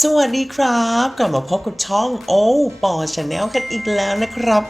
สวัสดีครับ กลับมาพบกับช่องโอ้ปอชาแนลกันอีกแล้วนะครับ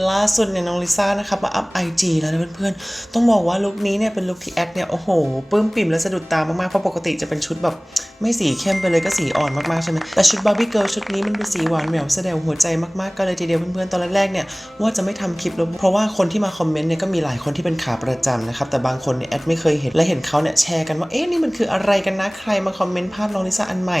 ล่าสุดเนี่ยน้องลิซ่านะครับมาอัพไอจีแล้วนะเพื่อนๆ ต้องบอกว่าลุคนี้เนี่ยเป็นลุคที่แอดเนี่ยโอ้โหปลื้มปิ่มและสะดุดตามากๆ เพราะปกติจะเป็นชุดแบบไม่สีเข้มไปเลยก็สีอ่อนมากๆใช่ไหมแต่ชุดบาร์บี้เกิร์ลชุดนี้มันเป็นสีหวานแหววแสดงหัวใจมากๆก็เลยทีเดียวเพื่อนๆตอนแรกๆเนี่ยว่าจะไม่ทำคลิปล้วเพราะว่าคนที่มาคอมเมนต์เนี่ยก็มีหลายคนที่เป็นขาประจำนะครับแต่บางคนเนี่ยแอดไม่เคยเห็นและเห็นเขาเนี่ยแชร์กันว่าเอ๊ะนี่มันคืออะไรกันนะใครมาคอมเมนต์ภาพน้องลิซ่าอันใหม่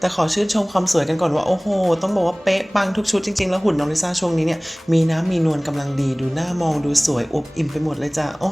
แต่ขอชื่นชมความสวยกันก่อนว่าโอ้โห ต้องบอกว่าเป๊ะปังทุกชุดจริงๆ แล้วหุ่นน้องลิซ่าช่วงนี้เนี่ยมีน้ำมีนวลกำลังดีดูหน้ามองดูสวยอบอิ่มไปหมดเลยจ้ะโอ้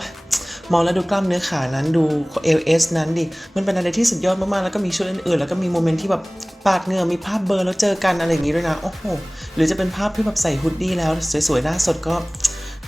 มองแล้วดูกล้ามเนื้อขานั้นดูเอลเอสนั้นดิ มันเป็นอะไรที่สุดยอดมากๆ แล้วก็มีชุดอื่นๆ แล้วก็มีโมเมนต์ที่แบบปาดเงือมีภาพเบอร์แล้วเจอกันอะไรอย่างงี้ด้วยนะ โอ้โห หรือจะเป็นภาพที่แบบใส่ฮุดดี้แล้วสวยๆ หน้าสดก็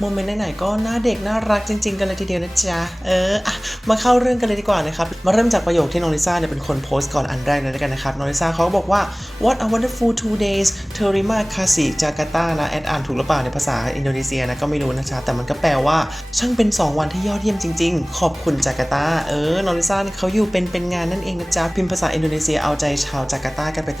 โมเมนต์ไหนๆก็น้าเด็กน่ารักจริง ๆ กันเลยทีเดียวนะจ๊ะ เอออะมาเข้าเรื่องกันเลยดีกว่านะครับ มาเริ่มจากประโยคที่น้องลิซ่าเนี่ยเป็นคนโพสต์ก่อนอันแรกเลยแล้วกันนะครับ น้องลิซ่าเขาบอกว่า what a wonderful two days terima kasih Jakarta นะแอดอ่านถูกหรือเปล่าในภาษาอินโดนีเซียนะก็ไม่รู้นะจ๊ะ แต่มันก็แปลว่าช่างเป็น 2 วันที่ยอดเยี่ยมจริง ๆ ขอบคุณจาการ์ตา เออ น้องลิซ่าเขาอยู่เป็นเป็นงานนั่นเองนะจ๊ะ พิมพ์ภาษาอินโดนีเซียเอาใจชาวจาการ์ตากันไปเ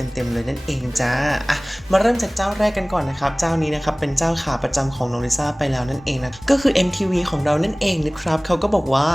ต็มๆเลยนั่นเองจ้า อะ มาเริ่มจากเจ้าแรกกันก่อนนะครับ เจ้านี้นะครับเป็นเจ้าขาประจำของน้องลิซ่าไปแล้วนั่นเองนะ ก็คือ MTV ของเรานั่นเองนะครับเขาก็บอกว่า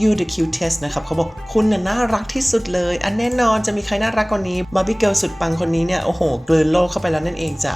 you the cutest นะครับเขาบอกคุณน่ะน่ารักที่สุดเลย อันแน่นอนจะมีใครน่ารักกว่านี้บาร์บี้เกิลสุดปังคนนี้เนี่ย โอ้โหกลืนโลกเข้าไปแล้วนั่นเองจ้ะ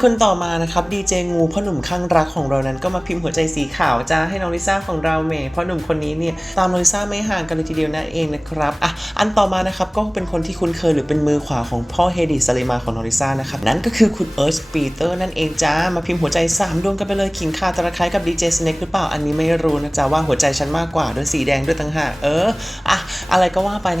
คนต่อมานะครับดีเจงูพ่อหนุ่มข้างรักของเรานั้นก็มาพิมพ์หัวใจสีขาวจ้าให้น้องลิซ่าของเราเมย์พ่อหนุ่มคนนี้เนี่ยตามน้องลิซ่าไม่ห่างกันเลยทีเดียวนั่นเองนะครับอะอันต่อมานะครับก็เป็นคนที่คุ้นเคยหรือเป็นมือขวาของพ่อเฮดิสเลมาของน้องลิซ่านะครับนั่นก็คือคุณเอิร์ธปีเตอร์นั่นเองจ้ามาพิมพ์หัวใจสามดวงกันไปเลยขิงคาตะไคร้กับดีเจสเน็กหรือเปล่าอันนี้ไม่รู้นะจ๊ะว่าหัวใจฉันมากกว่าด้วยสีแดงด้วยต่างหากเอออะอะไรก็ว่าไปน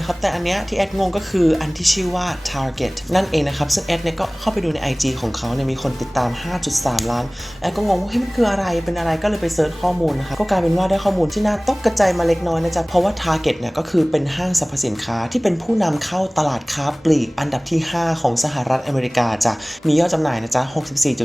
ะครับแต่อันเนี้ยที่แอดงงก็คืออันที่ชื่อว่า Target นั่นเองนะครับซึ่งแอดเนี่ยก็เข้าไปดูใน IG ของเขาเนี่ยมีคนติดตาม 5.3 ล้าน แอดก็งงว่าเฮ้ยมันคืออะไร เป็นอะไรก็เลยไปเซิร์ชข้อมูลนะครับก็กลายเป็นว่าได้ข้อมูลที่น่าตกกระจายมาเล็กน้อยนะจ๊ะ เพราะว่า Target เนี่ยก็คือเป็นห้างสรรพสินค้าที่เป็นผู้นำเข้าตลาดค้าปลีกอันดับที่ 5 ของสหรัฐอเมริกาจ้ะ มียอดจำหน่ายนะจ๊ะ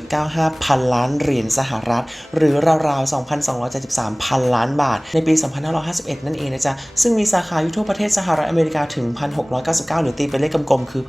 64.95 พันล้านเหรียญสหรัฐ หรือราวๆ 2,273 พันล้านบาท ในปี 2551 นั่นเองนะจ๊ะ ซึ่งมีสาขาอยู่ทั่วประเทศสหรัฐอเมริกาถึง 1,699 หรือตีเป็นเลขกลมๆคือ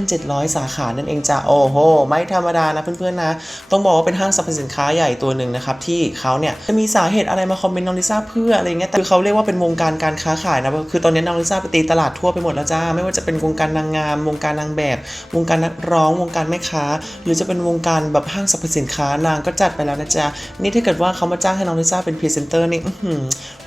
1,700 สาขานั่นเองจ้ะ โอ้โห ไม่ธรรมดานะเพื่อนๆนะ ต้องบอกว่าเป็นห้างสรรพสินค้าใหญ่ตัวหนึ่งนะครับที่เขาเนี่ยจะมีสาเหตุอะไรมาคอมเมนต์น้องลิซ่าเพื่ออะไรเงี้ยแต่คือเขาเรียกว่าเป็นวงการการค้าขายนะคือตอนนี้น้องลิซ่าไปตีตลาดทั่วไปหมดแล้วจ้า ไม่ว่าจะเป็นวงการนางงาม วงการนางแบบ วงการนักร้อง วงการแม่ค้า หรือจะเป็นวงการแบบห้างสรรพสินค้านางก็จัดไปแล้วนะจ๊ะนี่ถ้าเกิดว่าเขามาจ้างให้น้องลิซ่าเป็นพรีเซนเตอร์นี่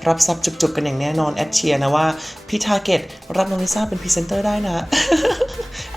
รับทรัพย์จุกๆกันอย่างแน่นอนแอดเชียร์นะว่าพี่ทาเกตรับน้องลิซ่าเป็นพรีเซนเตอร์ได้นะ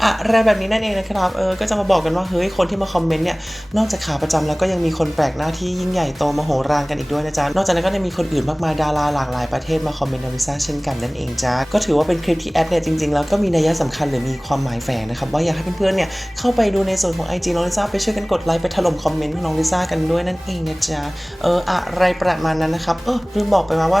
อะไรแบบนี้นั่นเองนะครับเออก็จะมาบอกกันว่าเฮ้ยคนที่มาคอมเมนต์เนี่ยนอกจากขาประจำแล้วก็ยังมีคนแปลกหน้าที่ยิ่งใหญ่โตมโหฬารกันอีกด้วยนะจ๊ะนอกจากนั้นก็ยังมีคนอื่นมากมายดาราหลากหลายประเทศมาคอมเมนต์น้องลิซ่าเช่นกันนั่นเองจ้าก็ถือว่าเป็นคลิปที่แอดเนี่ยจริงๆแล้วก็มีนัยสำคัญหรือมีความหมายแฝงนะครับว่าอยากให้เพื่อนๆเนี่ยเข้าไปดูในส่วนของ IG น้องลิซ่าไปช่วยกันกดไลค์ไปถล่มคอมเมนต์น้องลิซ่ากันด้วยนั่นเองนะจ๊ะเอออะไรประมาณนั้นนะครับเออลืมบอกไปมาว่า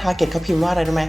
ทาร์เก็ตเขาพิมพ์ว่าอะไรรู้ไหม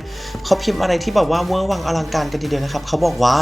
เขาพิมพ์อะไรที่แบบว่าเวอร์วังอลังการกันทีเดียวนะครับเขาบอกว่า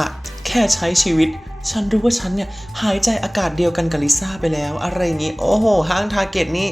แค่ใช้ชีวิต ฉันรู้ว่าฉันเนี่ยหายใจอากาศเดียวกันกับลิซ่าไปแล้ว อะไรอย่างนี้โอ้โหห้างทาร์เก็ตนี่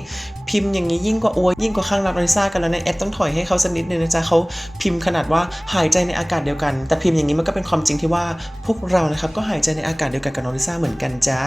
พิมพ์อย่างนี้ยิ่งกว่าอวยยิ่งกว่าข้างรับลิซ่ากันแล้วนะแอดต้องถอยให้เขาสักนิดนึงนะจ๊ะเขาพิมพ์ขนาดว่าหายใจในอากาศเดียวกัน แต่พิมพ์อย่างนี้มันก็เป็นความจริงที่ว่าพวกเรานะครับก็หายใจในอากาศเดียวกันกับน้องลิซ่าเหมือนกันจ้า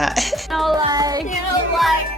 No like. No like,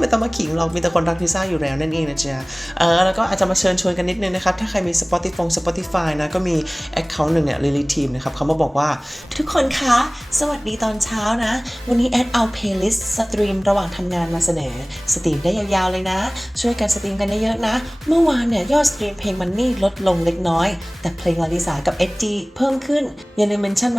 ไม่ต้องมาขิงเรามีแต่คนรักลิซ่าอยู่แล้วนั่นเองนะจ๊ะเออแล้วก็อาจจะมาเชิญชวนกันนิดนึงนะครับ ถ้าใครมี Spotify Spotify นะ ก็มีแอคเคาท์หนึ่งเนี่ย Lily Team นะครับเขามาบอกว่า ทุกคนคะ สวัสดีตอนเช้านะ วันนี้แอดเอาเพลย์ลิสต์สตรีมระหว่างทำงานมาเสนอ สตรีมได้ยาวๆเลยนะ ช่วยกันสตรีมกันเยอะๆนะ เมื่อวานเนี่ยยอดสตรีมเพลงมันนี่ลดลงเล็กน้อย แต่เพลงลาลิสากับ SG เพิ่มขึ้นอย่าลืมเมนชั่นม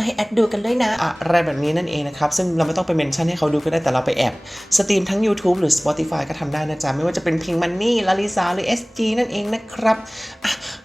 าให้แอดดูกันด้วยนะอะไรแบบนี้นั่นเองนะครับซึ่งเราไม่ต้องไปเมนชั่นให้เขาดูก็ได้แต่เราไปแอบสตรีมทั้ง YouTube หรือ Spotify ก็ทำได้นะจ๊ะ ไม่ว่าจะเป็นพิงมันนี่ลาลิซาหรือ SG นั่นเองนะครับ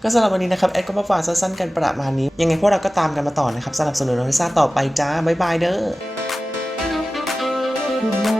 ก็สำหรับวันนี้นะครับแอดก็มาฝากสั้นๆกันประมาณนี้ ยังไงพวกเราก็ตามกันมาต่อนะครับสำหรับสนุนโอริซาต่อไปจ้าบ๊ายบายเด้อ